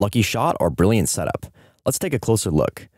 Lucky shot or brilliant setup? Let's take a closer look.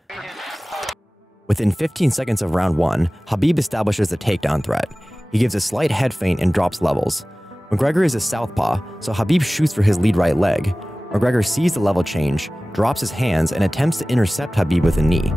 Within 15 seconds of round 1, Khabib establishes the takedown threat. He gives a slight head feint and drops levels. McGregor is a southpaw, so Khabib shoots for his lead right leg. McGregor sees the level change, drops his hands, and attempts to intercept Khabib with a knee.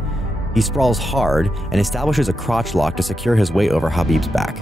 He sprawls hard and establishes a crotch lock to secure his weight over Khabib's back.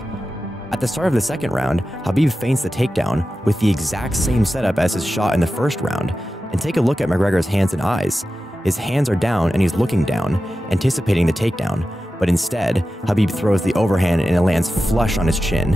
At the start of the second round, Khabib feints the takedown with the exact same setup as his shot in the first round. And take a look at McGregor's hands and eyes. His hands are down and he's looking down, anticipating the takedown. But instead, Khabib throws the overhand and it lands flush on his chin.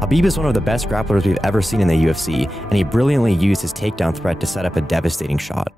Khabib is one of the best grapplers we've ever seen in the UFC, and he brilliantly used his takedown threat to set up a devastating shot.